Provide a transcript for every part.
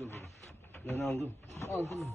İşte bu. Ben aldım. Aldım.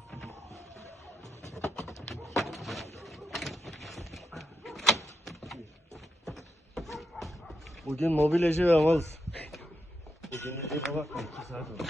Bugün mobilyacı ve malız. Bugün dediğime bakma 2 saat oldu.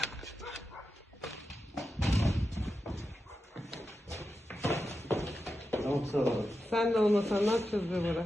Tamam sağ ol. Sen de olmasan ne yapacağız be Bora?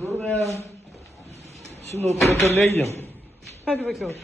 Dur be ya. Şimdi operatörlüğe gidiyorum. Hadi bakalım.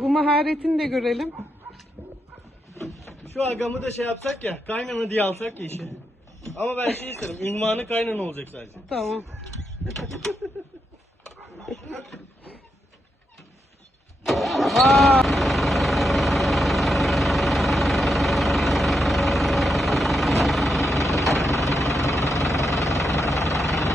Bu maharetini de görelim. Şu agamı da şey yapsak ya, kaynana diye alsak ya işe. Ama ben şey isterim, ünvanı kaynana olacak sadece. Tamam.